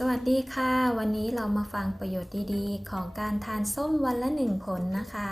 สวัสดีค่ะ วันนี้เรามาฟังประโยชน์ดีๆ ของการทานส้มวันละหนึ่งผลนะคะ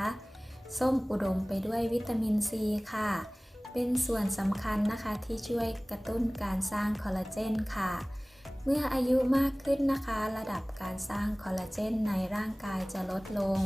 ส้มอุดมไปด้วยวิตามินซีค่ะ เป็นส่วนสำคัญนะคะที่ช่วยกระตุ้นการสร้างคอลลาเจนค่ะ เมื่ออายุมากขึ้นนะคะ ระดับการสร้างคอลลาเจนในร่างกายจะลดลง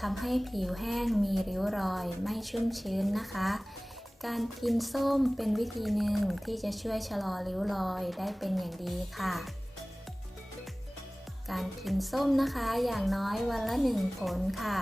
ทำให้ผิวแห้งมีริ้วรอยไม่ชุ่มชื้นนะคะ การกินส้มเป็นวิธีหนึ่งที่จะช่วยชะลอริ้วรอยได้เป็นอย่างดีค่ะ การกินส้มนะคะอย่างน้อยวันละ 1 ผลค่ะ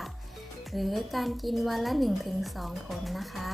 หรือการกินวันละ 1-2 ผลนะคะ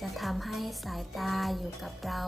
จะทำให้สายตาอยู่กับเรา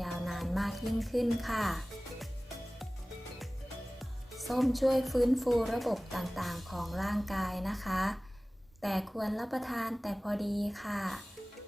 ยาวนานมากยิ่งขึ้นค่ะ ส้มช่วยฟื้นฟูระบบต่างๆของร่างกายนะคะ แต่ควรรับประทานแต่พอดีค่ะ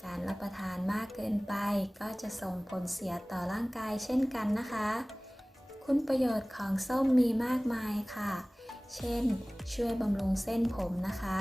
การรับประทานมากเกินไปก็จะส่งผลเสียต่อร่างกายเช่นกันนะคะ คุณประโยชน์ของส้มมีมากมายค่ะ เช่น ช่วยบำรุงเส้นผมนะคะ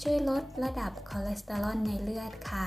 ช่วยลดระดับคอเลสเตอรอลในเลือดค่ะ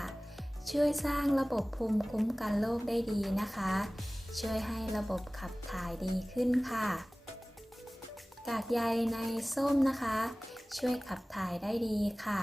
ช่วยสร้างระบบภูมิคุ้มกันโรคได้ดีนะคะ ช่วยให้ระบบขับถ่ายดีขึ้นค่ะ กากใยในส้มนะคะ ช่วยขับถ่ายได้ดีค่ะ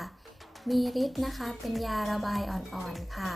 มีฤทธิ์นะคะ เป็นยาระบายอ่อนๆค่ะ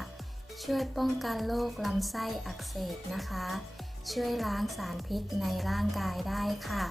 ช่วยป้องกันโรคลำไส้อักเสบนะคะ ช่วยล้างสารพิษในร่างกายได้ค่ะ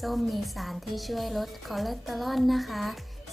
ส้มมีสารที่ช่วยลดคอเลสเตอรอลนะคะ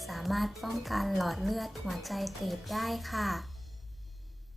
สามารถป้องกันหลอดเลือดหัวใจตีบได้ค่ะ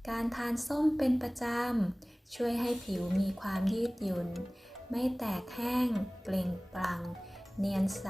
การทานส้มเป็นประจำ ช่วยให้ผิวมีความยืดหยุ่น ไม่แตกแห้ง เปล่งปลั่ง เนียนใส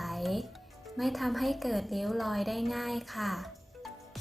ไม่ทำให้เกิดริ้วรอยได้ง่ายค่ะ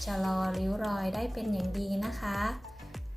ชะลอริ้วรอยได้เป็นอย่างดีนะคะ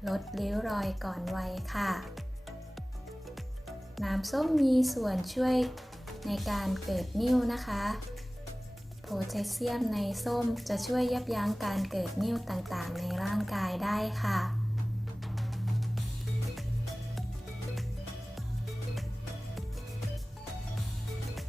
ลดริ้วรอยก่อนวัยค่ะ น้ำส้มมีส่วนช่วยในการเกิดนิ่วนะคะ โพแทสเซียมในส้มจะช่วยยับยั้งการเกิดนิ่วต่างๆ ในร่างกายได้ค่ะ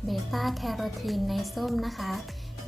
เบต้าแคโรทีนในส้มนะคะ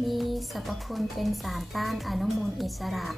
มีสรรพคุณเป็นสารต้านอนุมูลอิสระ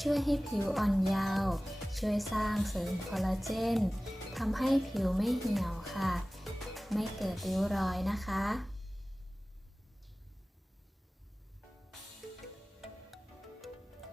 ช่วยให้ผิวอ่อนเยาว์ช่วยสร้างเสริมคอลลาเจนทำให้ผิวไม่เหี่ยวค่ะ ไม่เกิดริ้วรอยนะคะ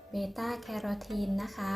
เบต้าแคโรทีนนะคะ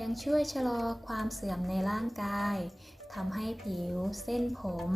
ยังช่วยชะลอความเสื่อมในร่างกายทำให้ผิวเส้นผม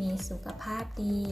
มีสุขภาพดี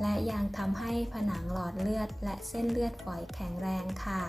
และยังทำให้ผนังหลอดเลือดและเส้นเลือดฝอยแข็งแรงค่ะ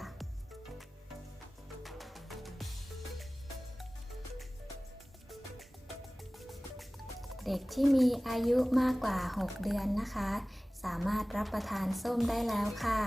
เด็กที่มีอายุมากกว่า 6 เดือนนะคะ สามารถรับประทานส้มได้แล้วค่ะ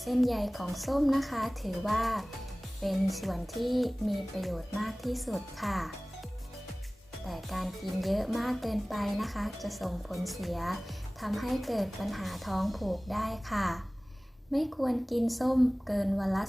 เส้นใยของส้มนะคะ ถือว่าเป็นส่วนที่มีประโยชน์มากที่สุดค่ะ แต่การกินเยอะมากเกินไปนะคะ จะส่งผลเสียทำให้เกิดปัญหาท้องผูกได้ค่ะ ไม่ควรกินส้มเกินวันละ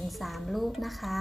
2-3 ลูกนะคะ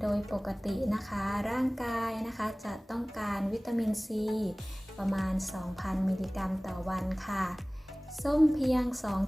โดยปกตินะคะร่างกายนะคะจะต้องการวิตามินซีประมาณ 2,000 มิลลิกรัมต่อวันค่ะ ส้มเพียง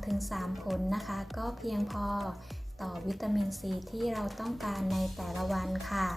2-3 ผลนะคะ ก็เพียงพอต่อวิตามินซีที่เราต้องการในแต่ละวันค่ะ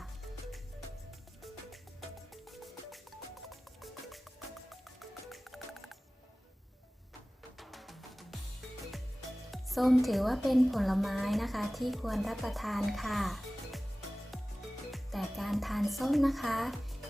ส้มถือว่าเป็นผลไม้นะคะที่ควรรับประทานค่ะ แต่การทานส้มนะคะ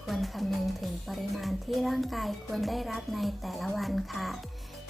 ควรคำนึงถึงปริมาณที่ร่างกายควรได้รับในแต่ละวันค่ะ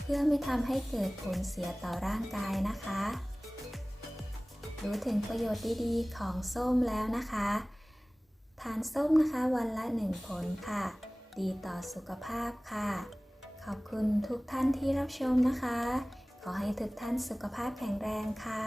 เพื่อไม่ทำให้เกิดผลเสียต่อร่างกายนะคะ รู้ถึงประโยชน์ดีๆ ของส้มแล้วนะคะ ทานส้มนะคะวันละ 1 ผลค่ะ ดีต่อสุขภาพค่ะ ขอบคุณทุกท่านที่รับชมนะคะ ขอให้ทุกท่านสุขภาพแข็งแรงค่ะ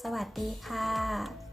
สวัสดีค่ะ